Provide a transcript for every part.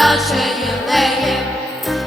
наче єлеєм,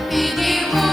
підійму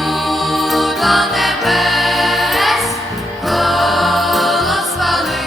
до небес, голос хвали,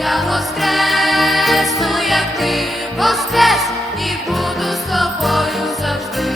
я воскресну, як ти воскрес, і буду з тобою завжди,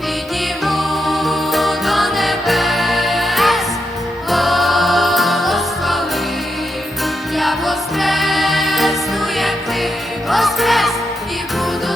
підійму до небес, голос я воскресну, як ти воскрес, і буду.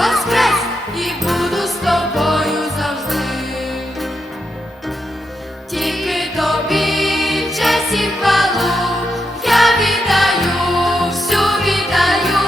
воскрес і буду з тобою завжди, тільки тобі часів хвалу я віддаю, всю віддаю,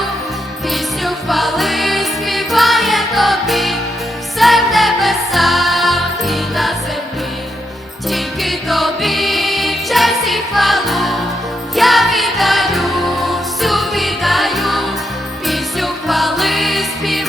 пісню хвали співає тобі.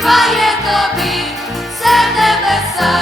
співає тобі, все небеса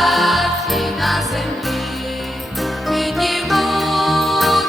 на землі, підніму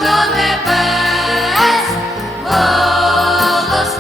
до небес, голос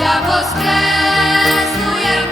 я воскресну, як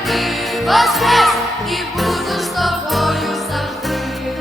воскрес і буду з тобою завжди,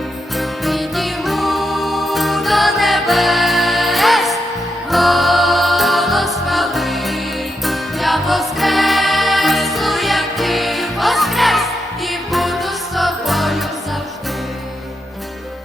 підніму до небес.